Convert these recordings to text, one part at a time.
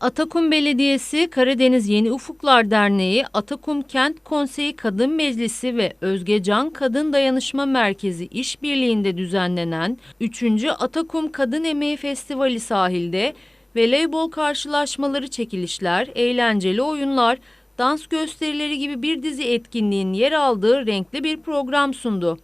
Atakum Belediyesi, Karadeniz Yeni Ufuklar Derneği, Atakum Kent Konseyi Kadın Meclisi ve Özgecan Kadın Dayanışma Merkezi işbirliğinde düzenlenen 3. Atakum Kadın Emeği Festivali sahilde voleybol karşılaşmaları, çekilişler, eğlenceli oyunlar, dans gösterileri gibi bir dizi etkinliğin yer aldığı renkli bir program sundu.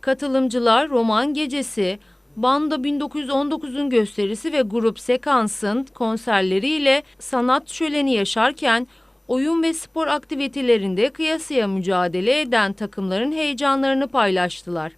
Katılımcılar roman gecesi, Banda 1919'un gösterisi ve grup Sekans'ın konserleriyle sanat şöleni yaşarken oyun ve spor aktivitelerinde kıyasıya mücadele eden takımların heyecanlarını paylaştılar.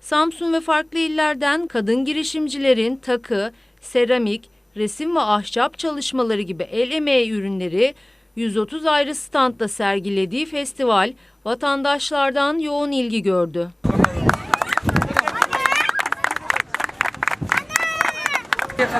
Samsun ve farklı illerden kadın girişimcilerin takı, seramik, resim ve ahşap çalışmaları gibi el emeği ürünleri 130 ayrı standta sergilediği festival vatandaşlardan yoğun ilgi gördü.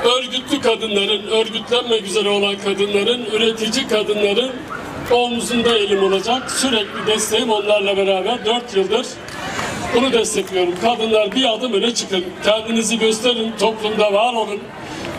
Örgütlü kadınların, örgütlenmek üzere olan kadınların, üretici kadınların omzunda elim olacak. Sürekli desteğim onlarla beraber 4 yıldır bunu destekliyorum. Kadınlar bir adım öne çıkın. Kendinizi gösterin, toplumda var olun.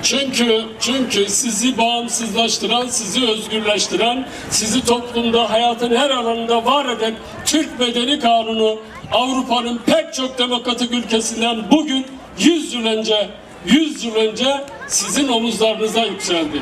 Çünkü çünkü sizi bağımsızlaştıran, sizi özgürleştiren, sizi toplumda hayatın her alanında var eden Türk Medeni Kanunu Avrupa'nın pek çok demokratik ülkesinden bugün 100 yıl önce 100 yıl önce sizin omuzlarınıza yükseldi.